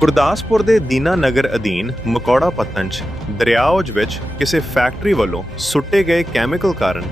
ਗੁਰਦਾਸਪੁਰ ਦੇ ਦੀਨਾ ਨਗਰ ਅਧੀਨ ਮਕੌੜਾ ਪੱਤਨ 'ਚ ਦਰਿਆਉਜ ਵਿੱਚ ਕਿਸੇ ਫੈਕਟਰੀ ਵੱਲੋਂ ਸੁੱਟੇ ਗਏ ਕੈਮੀਕਲ ਕਾਰਨ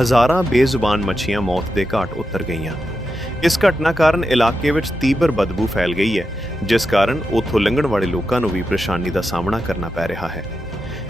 ਹਜ਼ਾਰਾਂ ਬੇਜ਼ੁਬਾਨ ਮੱਛੀਆਂ ਮੌਤ ਦੇ ਘਾਟ ਉਤਰ ਗਈਆਂ। ਇਸ ਘਟਨਾ ਕਾਰਨ ਇਲਾਕੇ ਵਿੱਚ ਤੀਬਰ ਬਦਬੂ ਫੈਲ ਗਈ ਹੈ, ਜਿਸ ਕਾਰਨ ਉੱਥੋਂ ਲੰਘਣ ਵਾਲੇ ਲੋਕਾਂ ਨੂੰ ਵੀ ਪਰੇਸ਼ਾਨੀ ਦਾ ਸਾਹਮਣਾ ਕਰਨਾ ਪੈ ਰਿਹਾ ਹੈ।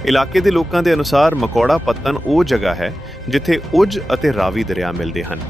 ਇਲਾਕੇ ਦੇ ਲੋਕਾਂ ਦੇ ਅਨੁਸਾਰ ਮਕੌੜਾ ਪੱਤਨ ਉਹ ਜਗ੍ਹਾ ਹੈ, ਜਿੱਥੇ ਉਜ ਅਤੇ ਰਾਵੀ ਦਰਿਆ ਮਿਲਦੇ ਹਨ।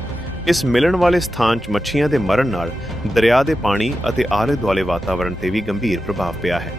ਇਸ ਮਿਲਣ ਵਾਲੇ ਸਥਾਨ 'ਚ ਮੱਛੀਆਂ ਦੇ ਮਰਨ ਨਾਲ ਦਰਿਆ ਦੇ ਪਾਣੀ ਅਤੇ ਆਲੇ-ਦੁਆਲੇ ਵਾਤਾਵਰਣ ਤੇ ਵੀ ਗੰਭੀਰ ਪ੍ਰਭਾਵ ਪਿਆ ਹੈ।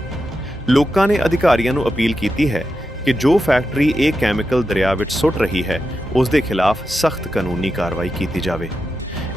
ਲੋਕਾਂ ਨੇ ਅਧਿਕਾਰੀਆਂ ਨੂੰ ਅਪੀਲ ਕੀਤੀ ਹੈ ਕਿ ਜੋ ਫੈਕਟਰੀ ਇਹ ਕੈਮੀਕਲ ਦਰਿਆ ਵਿੱਚ ਸੁੱਟ ਰਹੀ ਹੈ, ਉਸ ਦੇ ਖਿਲਾਫ ਸਖਤ ਕਾਨੂੰਨੀ ਕਾਰਵਾਈ ਕੀਤੀ ਜਾਵੇ।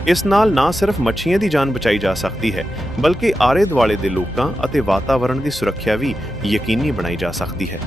ਇਸ ਨਾਲ ਨਾ ਸਿਰਫ ਮੱਛੀਆਂ ਦੀ ਜਾਨ ਬਚਾਈ ਜਾ ਸਕਦੀ ਹੈ, ਬਲਕਿ ਆਲੇ-ਦੁਆਲੇ ਦੇ ਲੋਕਾਂ ਅਤੇ ਵਾਤਾਵਰਣ ਦੀ ਸੁਰੱਖਿਆ ਵੀ ਯਕੀਨੀ ਬਣਾਈ ਜਾ ਸਕਦੀ ਹੈ।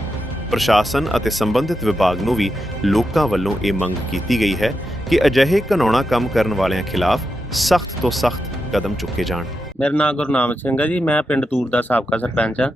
ਪ੍ਰਸ਼ਾਸਨ ਅਤੇ ਸੰਬੰਧਿਤ ਵਿਭਾਗ ਨੂੰ ਵੀ ਲੋਕਾਂ ਵੱਲੋਂ ਇਹ ਮੰਗ ਕੀਤੀ ਗਈ ਹੈ ਕਿ ਅਜਿਹੇ ਘਿਨਾਉਣਾ ਕੰਮ ਕਰਨ ਵਾਲਿਆਂ ਖਿਲਾਫ ਸਖਤ ਤੋਂ ਸਖਤ ਕਦਮ ਚੁੱਕੇ ਜਾਣ। ਮੇਰਾ ਨਾਮ ਗੁਰਨਾਮ ਸਿੰਘ ਹੈ ਜੀ, ਮੈਂ ਪਿੰਡ ਤੂਰ ਦਾ ਸਾਬਕਾ ਸਰਪੰਚ ਹਾਂ।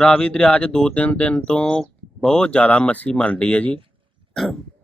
ਰਾਵੀ ਦਰਿਆ 'ਚ ਦੋ ਤਿੰਨ ਦਿਨ ਤੋਂ ਬਹੁਤ ਜ਼ਿਆਦਾ ਮੱਛੀ ਮਰ ਰਹੀ ਹੈ ਜੀ।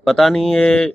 ਪਤਾ ਨਹੀਂ ਇਹ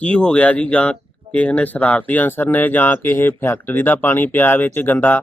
ਕੀ ਹੋ ਗਿਆ ਜੀ, ਜਾਂ ਕਿਸੇ ਨੇ ਸ਼ਰਾਰਤੀ ਅਨਸਰ ਨੇ ਜਾਂ ਕਿਸੇ ਫੈਕਟਰੀ ਦਾ ਪਾਣੀ ਪਿਆ ਵਿੱਚ, ਗੰਦਾ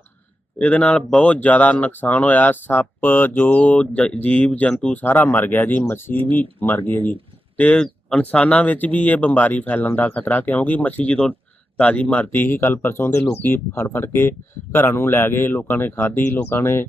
ਇਹਦੇ ਨਾਲ ਬਹੁਤ ਜ਼ਿਆਦਾ ਨੁਕਸਾਨ ਹੋਇਆ। ਸੱਪ ਜੋ ਜ- ਜੀਵ ਜੰਤੂ ਸਾਰਾ ਮਰ ਗਿਆ ਜੀ। ਮੱਛੀ ਵੀ ਮਰ ਗਈ ਹੈ ਜੀ। ਤੇ ਇਨਸਾਨਾਂ ਵਿੱਚ ਵੀ ਇਹ ਬਿਮਾਰੀ ਫੈਲਣ ਦਾ ਖਤਰਾ ਕਿਉਂਕਿ ਮੱਛੀ ਜਦੋਂ ਤਾਜੀ ਮਰਦੀ ਸੀ ਕੱਲ ਪਰਸੋਂ ਦੇ ਲੋਕੀ ਫੜ ਫੜ ਕੇ ਘਰਾਂ ਨੂੰ ਲੈ ਗਏ। ਲੋਕਾਂ ਨੇ ਖਾਧੀ ਲੋਕਾਂ ਨੇ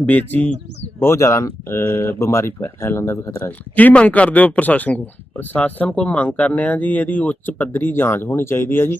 ਵੇਚੀ। ਬਹੁਤ ਜ਼ਿਆਦਾ ਅਹ, ਬਿਮਾਰੀ ਫੈ- ਫੈਲਣ ਦਾ ਵੀ ਖਤਰਾ ਜੀ। ਕੀ ਮੰਗ ਕਰਦੇ ਹੋ ਪ੍ਰਸ਼ਾਸਨ ਕੋ ਪ੍ਰਸ਼ਾਸਨ ਕੋਲ ਮੰਗ ਕਰਨੇ ਆ ਜੀ ਇਹਦੀ ਉੱਚ ਪੱਧਰੀ ਜਾਂਚ ਹੋਣੀ ਚਾਹੀਦੀ ਹੈ ਜੀ।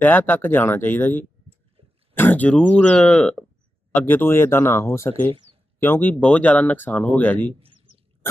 ਤਹਿ ਤੱਕ ਜਾਣਾ ਚਾਹੀਦਾ ਜੀ। ਜ਼ਰੂਰ ਅੱਗੇ ਤੋਂ ਇਹ ਇਦਾਂ ਨਾ ਹੋ ਸਕੇ ਕਿਉਂਕਿ ਬਹੁਤ ਜ਼ਿਆਦਾ ਨੁਕਸਾਨ ਹੋ ਗਿਆ ਜੀ।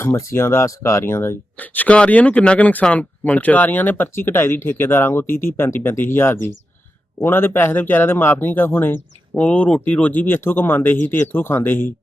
ਮੱਛੀਆਂ ਦਾ ਸ਼ਿਕਾਰੀਆਂ ਦਾ ਜੀ। ਸ਼ਿਕਾਰੀਆਂ ਨੂੰ ਕਿੰਨਾ ਕੁ ਨੁਕਸਾਨ ਪਹੁੰਚਿਆ? ਸ਼ਿਕਾਰੀਆਂ ਨੇ ਪਰਚੀ ਕਟਾਈ ਦੀ ਠੇਕੇਦਾਰਾਂ ਕੋ 30 30 35 35 ਹਜ਼ਾਰ ਦੀ। ਉਹਨਾਂ ਦੇ ਪੈਸੇ ਦੇ ਵਿਚਾਰਿਆਂ ਦੇ ਮਾਫ ਨਹੀਂ ਕਰ ਹੋਣੇ। ਉਹ ਰੋਟੀ ਰੋਜੀ ਵੀ ਇੱਥੋਂ ਕਮਾਉਂਦੇ ਸੀ ਤੇ ਇੱਥੋਂ ਖਾਂਦੇ ਸੀ।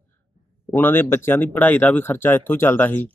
ਉਹਨਾਂ ਦੇ ਬੱਚਿਆਂ ਦੀ ਪੜ੍ਹਾਈ ਦਾ ਵੀ ਖਰਚਾ ਇੱਥੋਂ ਹੀ ਚੱਲਦਾ ਸੀ।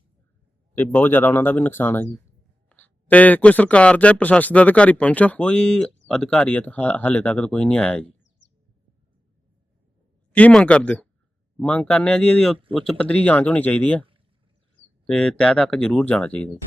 ਤੇ ਬਹੁਤ ਜ਼ਿਆਦਾ ਉਹਨਾਂ ਦਾ ਵੀ ਨੁਕਸਾਨ ਹੈ ਜੀ। ਤੇ ਕੋਈ ਸਰਕਾਰ ਜਾਂ ਪ੍ਰਸ਼ਾਸਨ ਦਾ ਅਧਿਕਾਰੀ ਪਹੁੰਚਾ ਕੋਈ ਅਧਿਕਾਰੀ ਹਾਲੇ ਤੱਕ ਕੋਈ ਨਹੀਂ ਆਇਆ ਜੀ। ਕੀ ਮੰਗ ਕਰਦੇ? ਮੰਗ ਕਰਨੇ ਆ ਜੀ ਇਹਦੀ ਉੱਚ- ਉੱਚ ਪੱਧਰੀ ਜਾਂਚ ਹੋਣੀ ਚਾਹੀਦੀ ਆ ਤੇ ਤਹਿ ਤੱਕ ਜ਼ਰੂਰ ਜਾਣਾ ਚਾਹੀਦਾ ਜੀ।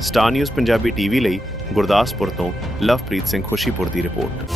ਸਟਾਰ ਨਿਊਜ਼ ਪੰਜਾਬੀ ਟੀਵੀ ਲਈ ਗੁਰਦਾਸਪੁਰ ਤੋਂ ਲਵਪ੍ਰੀਤ ਸਿੰਘ ਖੁਸ਼ੀਪੁਰ ਦੀ ਰਿਪੋਰਟ।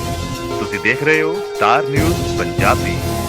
ਤੁਸੀਂ ਦੇਖ ਰਹੇ ਹੋ ਸਟਾਰ ਨਿਊਜ਼ ਪੰਜਾਬੀ।